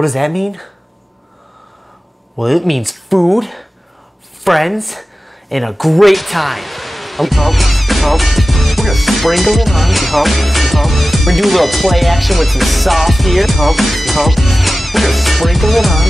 What does that mean? Well, it means food, friends, and a great time. Hump, hump, hump. We're gonna sprinkle it on. We're gonna do a little play action with some sauce here. We're gonna sprinkle it on.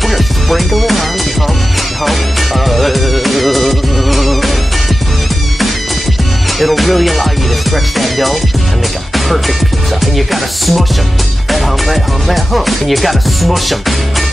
We're gonna sprinkle it on. It'll really allow you to stretch that dough and make a perfect pizza. You gotta smush them. That hump, that hump, that hump. And you gotta smush them.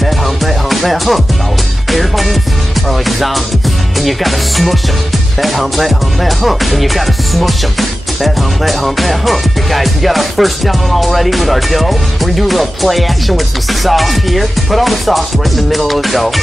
That hump, that hump, that hump. Now, air bubbles are like zombies. And you gotta smush them. That hump, that hump, that hump. And you gotta smush them. That hump, that hump, that hump. Okay, guys, we got our first down already with our dough. We're gonna do a little play action with some sauce here. Put all the sauce right in the middle of the dough.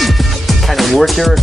Kind of work your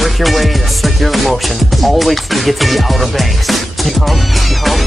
work your way in a circular motion all the way till you get to the outer banks. You hump, you hump.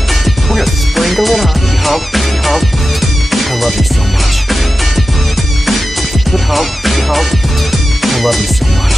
We're gonna sprinkle it on. You hump, I love you so much.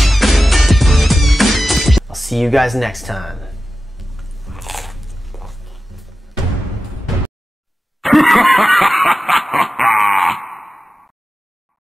I'll see you guys next time. Ha ha!